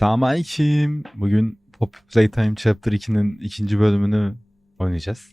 Selamünaleyküm. Bugün Pop Playtime Chapter 2'nin ikinci bölümünü oynayacağız.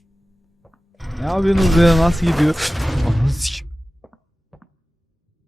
Ne yapıyorsunuz ya? Nasıl gidiyor? Ananı sikim.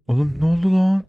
Oğlum ne oldu lan?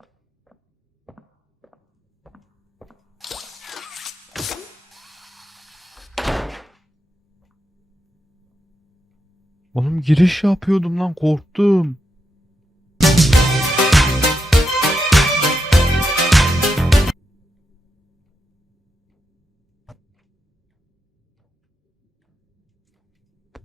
Oğlum giriş yapıyordum lan korktum.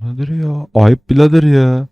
Nedir ya? Ayıp birader ya.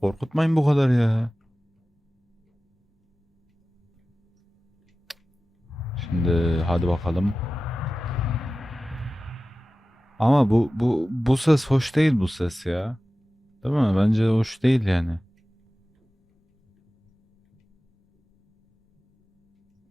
Korkutmayın bu kadar ya. Şimdi hadi bakalım. Ama bu bu bu ses hoş değil bu ses ya. Değil mi? Bence hoş değil yani.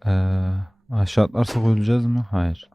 Ee, aşağı atlarsak öleceğiz mi? Hayır.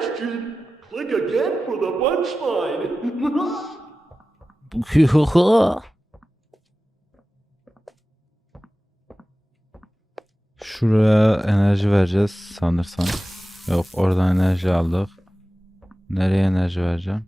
Question. Click again for the punchline. Şuraya enerji vereceğiz sanırsam. Yok oradan enerji aldık. Nereye enerji vereceğim?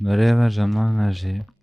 Nereye vereceğim lan enerjiyi?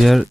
Bir yer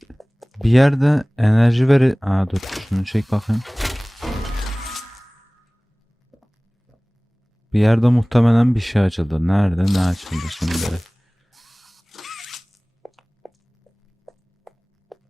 bir yerde enerji veri... Aa dur şunu çek bakayım. Bir yerde muhtemelen bir şey açıldı. Nerede ne açıldı şimdi?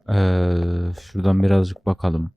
Ee, şuradan birazcık bakalım.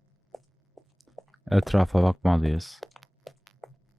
Etrafa bakmalıyız.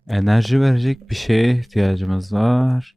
Enerji verecek bir şeye ihtiyacımız var.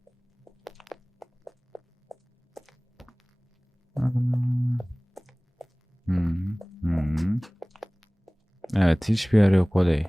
Hmm. Hmm. Hmm. Evet hiçbir yer yok oley.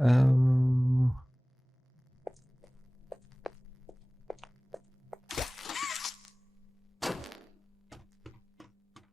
Eee,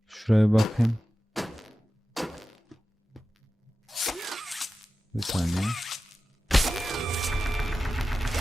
Şuraya bakayım. Bir saniye.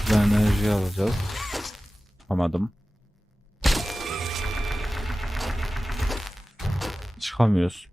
Şuradan enerji alacağız. Yapamadım. Çıkamıyoruz.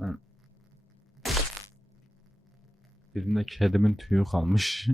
Ben- Birinde kedimin tüyü kalmış.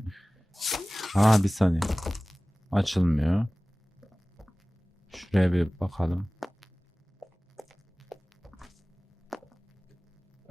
ha bir saniye. Açılmıyor. Şuraya bir bakalım.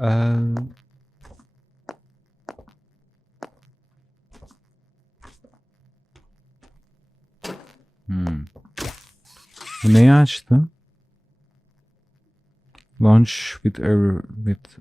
Ee, Bu neyi açtı? Launch with error with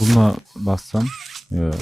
Buna bassam Yo.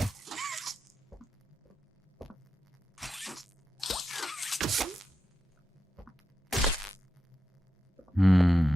Hmm.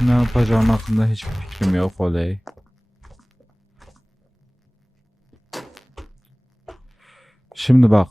Ne yapacağım hakkında hiçbir fikrim yok oley. Şimdi bak.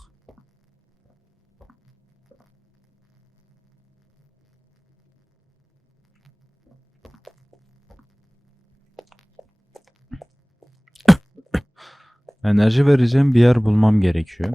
Enerji vereceğim bir yer bulmam gerekiyor.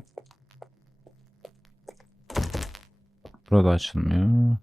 Burada açılmıyor.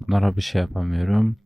Bunlara bir şey yapamıyorum.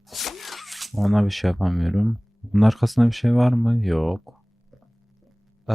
Ona bir şey yapamıyorum. Bunun arkasında bir şey var mı? Yok. Ee...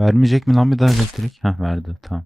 Vermeyecek mi lan bir daha elektrik? Heh verdi tamam.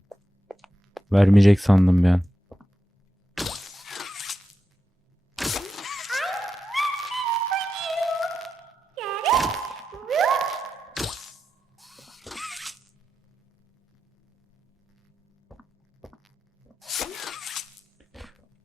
Vermeyecek sandım an.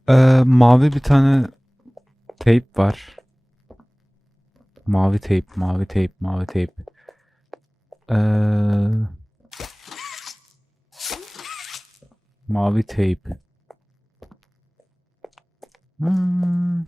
Ee, mavi bir tane teyp var. Mavi teyp, mavi teyp, mavi teyp. Ee, mavi teyp. Hmm.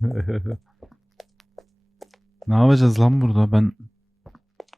Ne yapacağız lan burada? Ben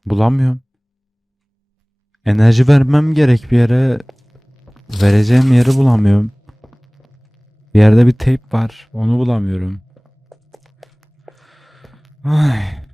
bulamıyorum. Enerji vermem gerek bir yere. Vereceğim yeri bulamıyorum. Bir yerde bir teyp var. Onu bulamıyorum. Ay.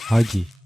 Hadi.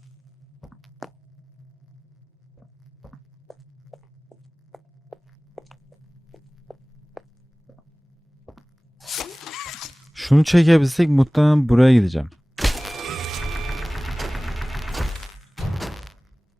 Şunu çekebilsek muhtemelen buraya gideceğim.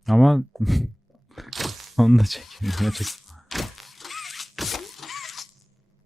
Ama onu da çekemiyoruz.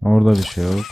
Orada bir şey yok.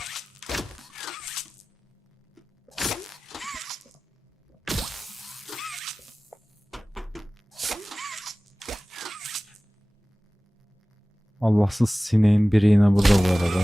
Allahsız sineğin biri yine burada bu arada.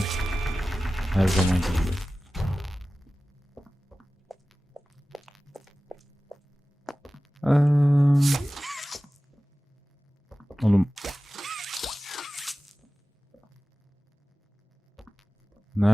Her zaman gibi. Eee, Oğlum.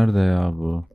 Nerede ya bu?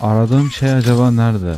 Aradığım şey acaba nerede?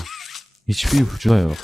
Hiçbir ipucu yok.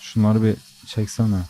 Şunları bir çeksene.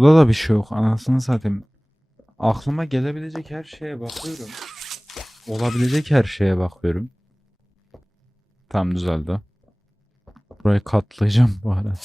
Burada da bir şey yok. Anasını satayım. Aklıma gelebilecek her şeye bakıyorum. Olabilecek her şeye bakıyorum. Tam düzeldi. Burayı katlayacağım bu arada.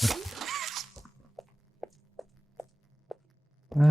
Eee,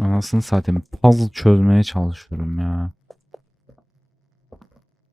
Anasını satayım. Puzzle çözmeye çalışıyorum ya.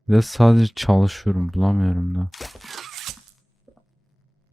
De sadece çalışıyorum. Bulamıyorum da.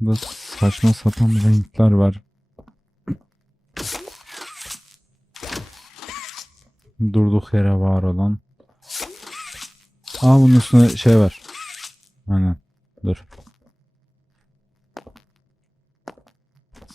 Burada saçma sapan renkler var. Durduk yere var olan. Aa bunun üstüne şey var. Aynen. Dur.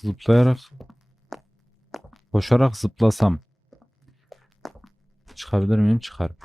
Zıplayarak koşarak zıplasam çıkabilir miyim? Çıkarım.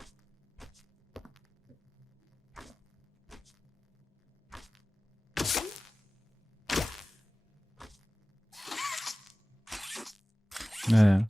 Ee.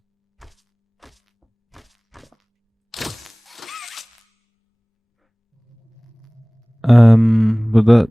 Em, burada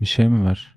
bir şey mi var?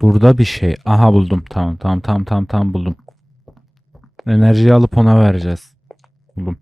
Burada bir şey. Aha buldum. Tamam tamam tamam tamam tamam buldum. Enerjiyi alıp ona vereceğiz. Buldum.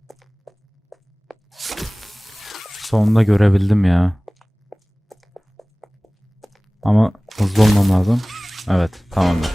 Sonunda görebildim ya. Ama hızlı olmam lazım. Evet tamamdır.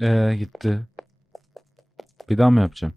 Ee gitti. Bir daha mı yapacağım?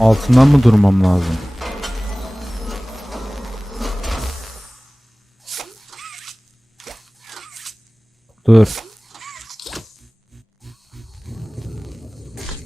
Altından mı durmam lazım? Dur.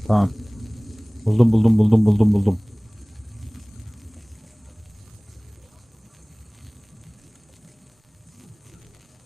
Tamam. Buldum buldum buldum buldum buldum.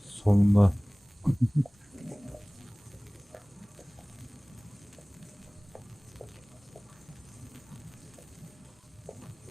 Sonunda.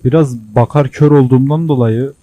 Biraz bakar kör olduğumdan dolayı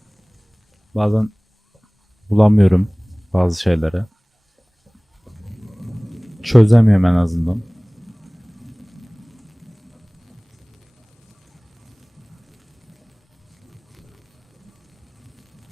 bazen bulamıyorum bazı şeyleri. Çözemiyorum en azından.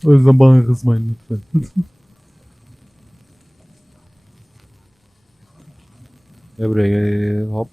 O yüzden bana kızmayın lütfen. Ve buraya hop.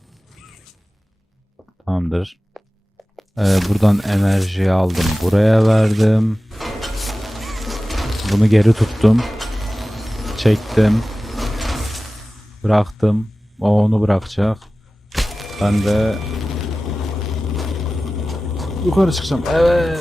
Tamamdır. Ee, buradan enerjiyi aldım. Buraya verdim. Bunu geri tuttum. Çektim. Bıraktım. O onu bırakacak. Ben de yukarı çıkacağım. Evet.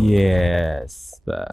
Yes be.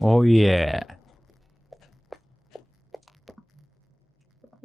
Oh yeah.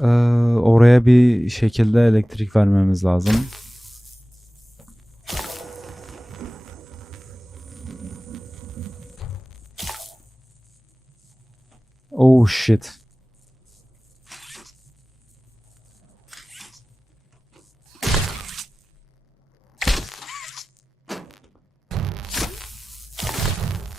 Ee, oraya bir şekilde elektrik vermemiz lazım. Oh shit.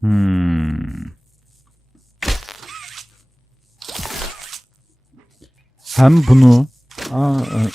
Hmm. Hem bunu Aa, e-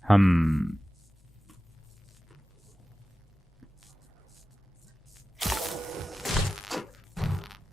hem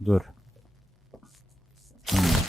Dur. Hmm.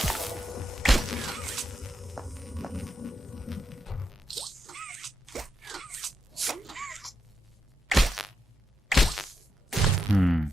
Hmm.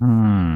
Hmm.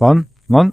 Lan lan.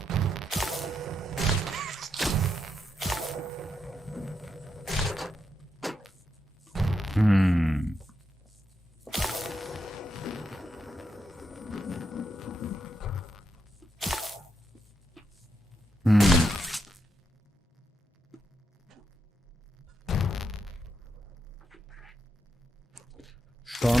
Şu an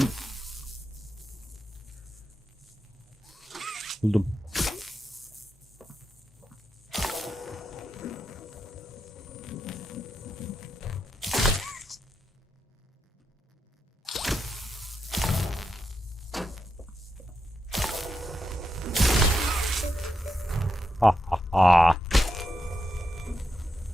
buldum. Ha ha ha.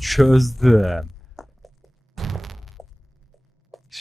Çözdüm.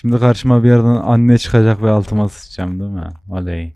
Şimdi karşıma bir yerden anne çıkacak ve altıma sıçacağım değil mi? Oley.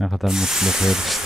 Ne kadar mutluluk verir.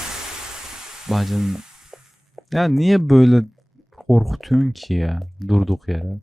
Bacın. Ya niye böyle korkutuyorsun ki ya? Durduk yere.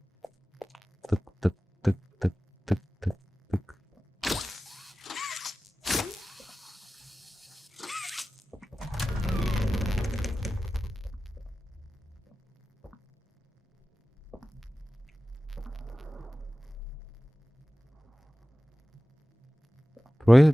Burayı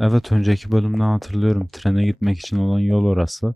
evet önceki bölümden hatırlıyorum. Trene gitmek için olan yol orası.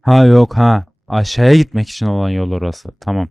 Ha yok ha. Aşağıya gitmek için olan yol orası. Tamam.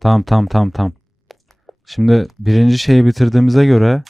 Tamam tamam tamam tamam. Şimdi birinci şeyi bitirdiğimize göre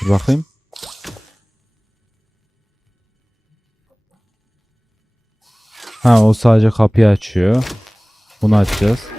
Dur bakayım. Ha o sadece kapıyı açıyor. Bunu açacağız.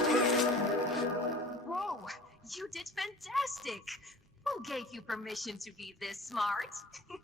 Permission to be this smart?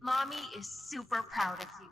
Mommy is super proud of you,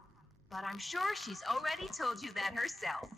but I'm sure she's already told you that herself.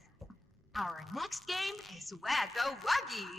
Our next game is Wacko Wuggy.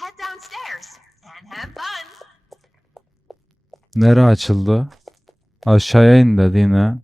Head downstairs and have fun. Nere açıldı? Aşağıya in dedi yine.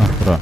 Ah bura.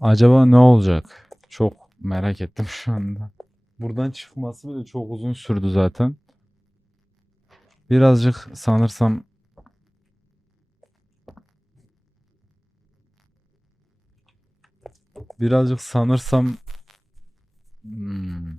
Acaba ne olacak? Çok merak ettim şu anda. Buradan çıkması bile çok uzun sürdü zaten. Birazcık sanırsam birazcık sanırsam hmm.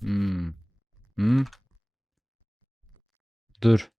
Hmm. Hmm. Dur.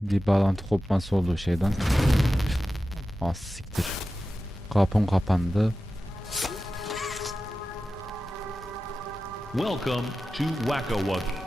Bir bağlantı kopması olduğu şeyden. Az siktir. Kapım kapandı. Welcome to Wacka Wuggy.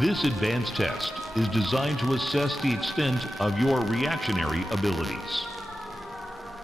This advanced test is designed to assess the extent of your reactionary abilities.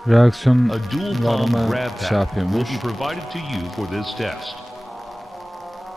Reaksiyon A dual Var palm grab şey pack will be provided to you for this test.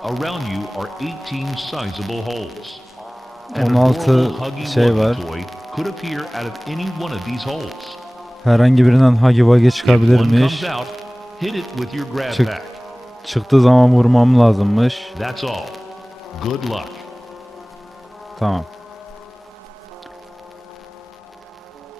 Around you are 18 sizable holes. And a 16 Huggy şey var. toy could appear out of any one of these holes. Herhangi birinden hagi vagi çıkabilirmiş. Çık-. Çıktığı zaman vurmam lazımmış. Tamam.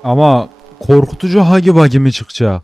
Ama korkutucu hagi vagi mi çıkacak?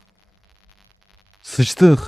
Sıçtık.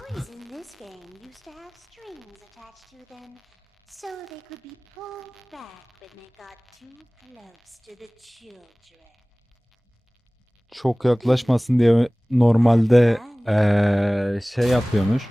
Çok yaklaşmasın diye normalde eee, şey yapıyormuş.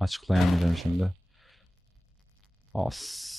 Açıklayamayacağım şimdi. As.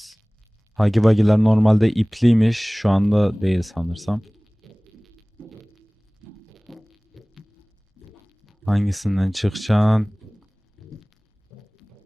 Hagi vagiler normalde ipliymiş. Şu anda değil sanırsam. Hangisinden çıkacaksın?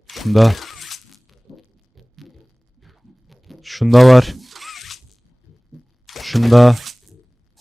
Şunda. Şunda var. Şunda.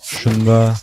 Şunda.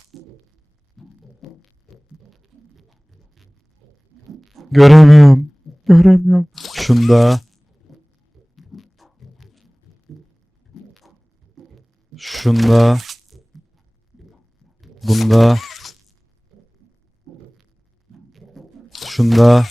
Göremiyorum. Göremiyorum. Şunda. Şunda. Bunda. Şunda.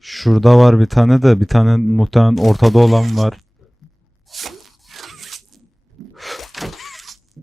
Şurada var bir tane de bir tane muhtemelen ortada olan var.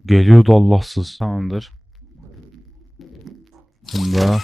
Geliyordu Allahsız. Tamamdır. Bunda.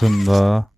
Bunda.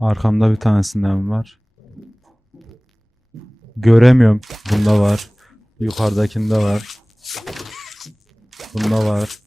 Arkamda bir tanesinden var. Göremiyorum. Bunda var. Yukarıdakinde var. Bunda var.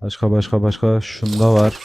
Başka başka başka. Şunda var.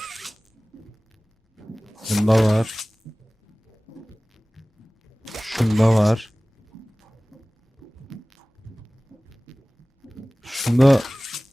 Bunda var. Şunda var. Şunda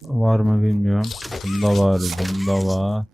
var mı bilmiyorum. Bunda var, bunda var.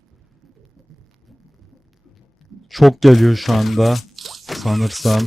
Çok geliyor şu anda. Sanırsam.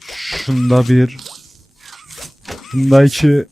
Şunda bir. Bunda iki.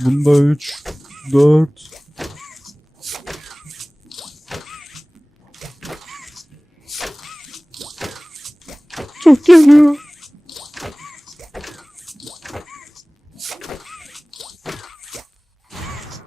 Bunda üç. Dört. Çok geliyor.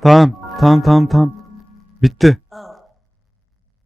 Tamam, tamam, tamam, tamam. Bitti. Oh,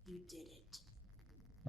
you did it.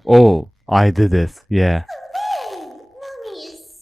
Oh, I did it. Yeah.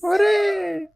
You.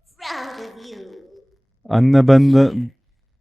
Anne ben de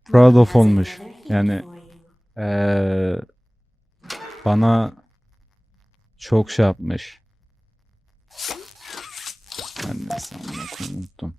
proud of olmuş. Yani eee, bana çok şey yapmış. Ben de unuttum.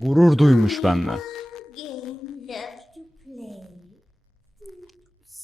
Gurur duymuş benimle. Game left to play.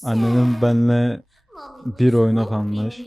Annenin benimle Mommy bir oyuna kalmış.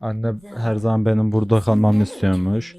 Anne her zaman benim burada kalmamı istiyormuş.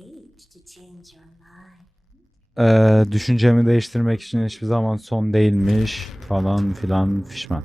Eee, düşüncemi değiştirmek için hiçbir zaman son değilmiş falan filan fişman.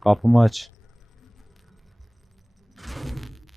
Kapımı aç.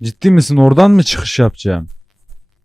Ciddi misin? Oradan mı çıkış yapacağım?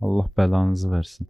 Allah belanızı versin.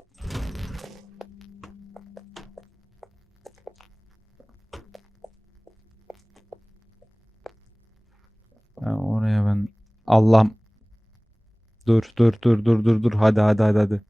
Ya oraya ben Allah'ım Dur dur dur dur dur dur. Hadi hadi hadi hadi.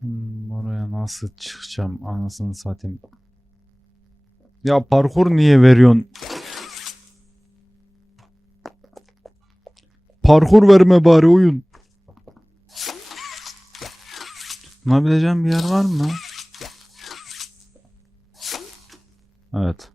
Hmm, oraya nasıl çıkacağım anasını satayım. Ya parkur niye veriyorsun? Parkur verme bari oyun. Tutunabileceğim bir yer var mı? Evet.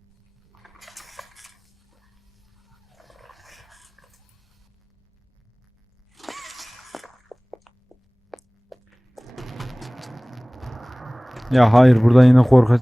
Ya hayır burada yine korka...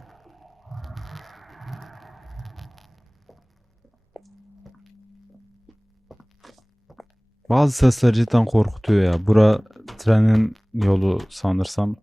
Bazı sesler cidden korkutuyor ya. Bura trenin yolu sanırsam.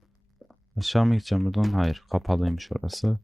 Aşağı mı gideceğim buradan? Hayır. Kapalıymış orası.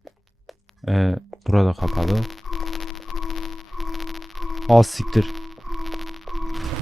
Ee, burada kapalı. Az siktir.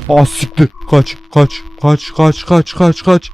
Az siktir. Kaç, kaç, kaç, kaç, kaç, kaç, kaç.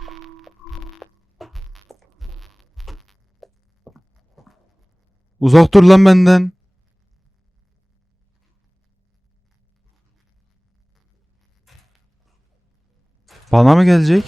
Uzak dur lan benden. Bana mı gelecek?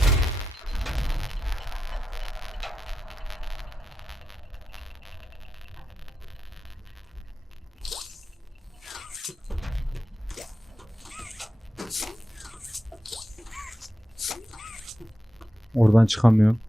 Oradan çıkamıyorum.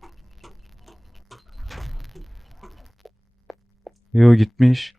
Yo gitmiş.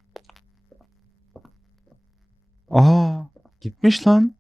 Aa, gitmiş lan.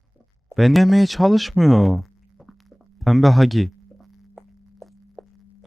Ben yemeye çalışmıyor. Pembe hagi.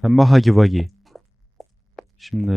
Pembe hagi vagi. Şimdi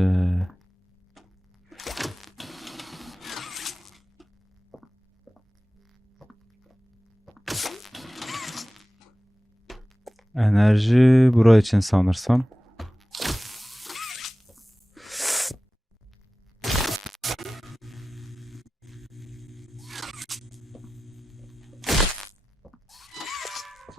enerji bura için sanırsam.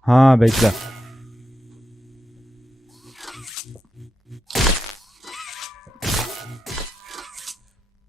Ha bekle.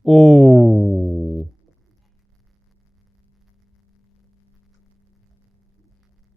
Oo.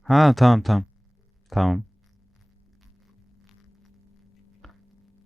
Ha tamam tamam. Tamam.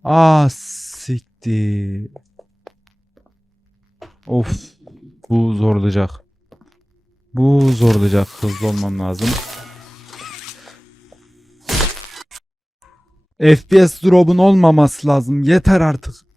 Aa siktir. Of. Bu zorlayacak. Bu zorlayacak. Hızlı olmam lazım. FPS drop'un olmaması lazım. Yeter artık.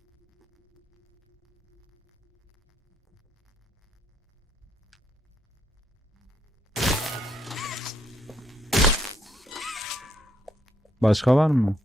Başka var mı?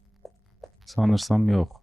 Sanırsam yok.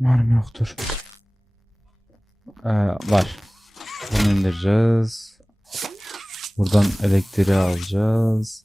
Umarım yoktur. Ee, var. Bunu indireceğiz. Buradan elektriği alacağız.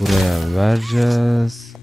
Buraya vereceğiz.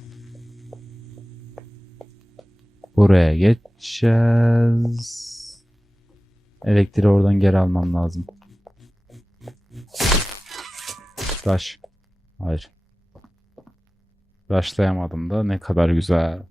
Buraya geçeceğiz. Elektriği oradan geri almam lazım. Rush. Hayır. Rushlayamadım da ne kadar güzel.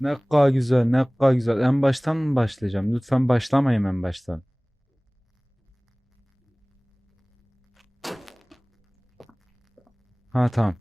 Ne kadar güzel, ne kadar güzel. En baştan mı başlayacağım? Lütfen başlamayın en baştan. Ha tamam.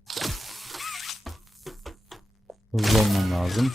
Hızlı olmam lazım.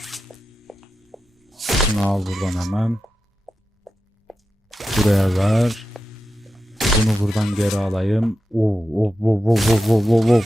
Şunu al buradan hemen. Buraya ver. Bunu buradan geri alayım. Oo, oh, oh, oh, oh, oh, oh, oh.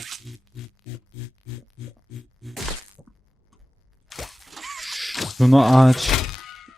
Şunu aç.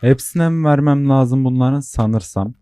Hepsine mi vermem lazım bunların sanırsam.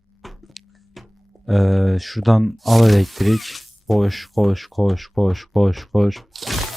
Ee, şuradan al elektrik. Koş koş koş koş koş koş.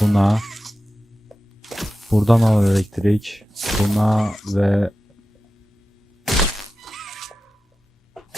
Buna. Buradan al elektrik. Buna ve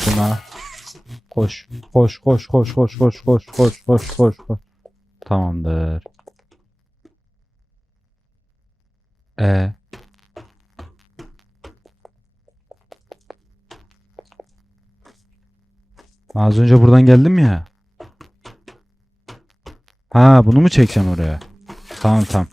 buna. Koş. Koş koş koş koş koş koş koş koş koş koş. Tamamdır. E Az önce buradan geldim ya. Ha bunu mu çekeceğim oraya? Tamam tamam.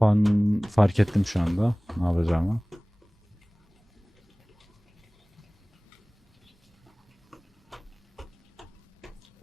Ben fark ettim şu anda. Ne yapacağımı.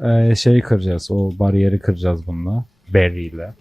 Ee, şeyi kıracağız. O bariyeri kıracağız bununla. Berry ile.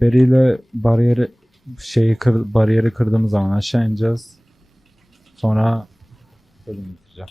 Berry ile bariyeri şeyi kır, bariyeri kırdığımız zaman aşağı ineceğiz. Sonra bölüm bitireceğim.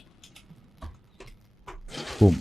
Boom.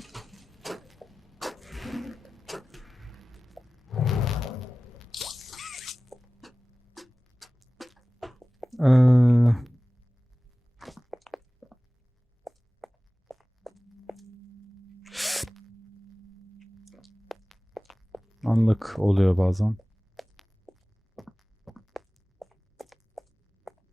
Ee, anlık oluyor bazen.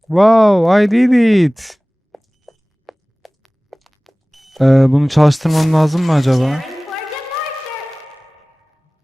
Wow, I did it. Ee, bunu çalıştırmam lazım mı acaba?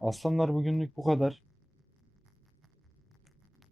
Aslanlar bugünlük bu kadar.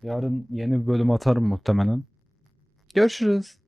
Yarın yeni bir bölüm atarım muhtemelen. Görüşürüz.